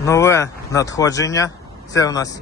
Нове надходження. Це у нас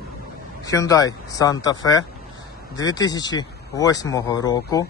Hyundai Santa Fe 2008 року.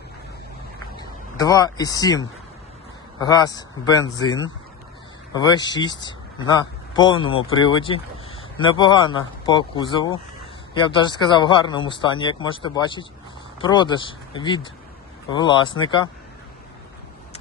2,7 газ бензин V6 на повному приводі. Непогано по кузову. Я б навіть сказав в гарному стані, як можете бачити. Продаж від власника.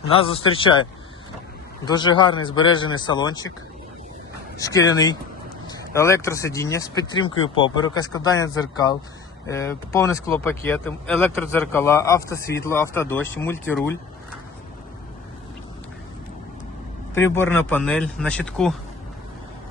Нас зустрічає дуже гарний збережений салончик. Шкіряний. Електросидіння з підтримкою поперека, складання дзеркал, е, повне склопакет, електродзеркала, автосвітло, автодощ, мультируль. Приборна панель на щитку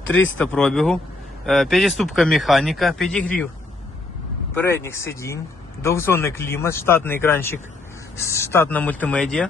300 пробігу, е, п'ятиступка механіка, підігрів передніх сидінь, двохзонний клімат, штатний екранчик, штатна мультимедіа.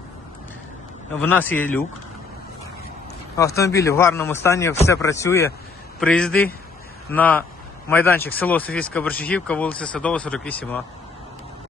В нас є люк. Автомобіль в гарному стані, все працює. Приїзди на майданчик село Софійська Борщагівка, вулиця Садова, 48А.